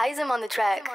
Eyes him on the track.